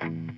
I'm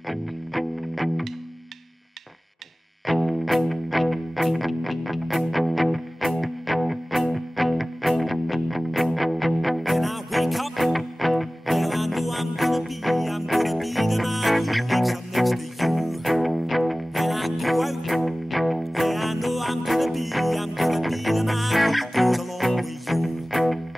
gonna be, I'm gonna be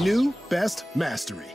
New Best Mastery.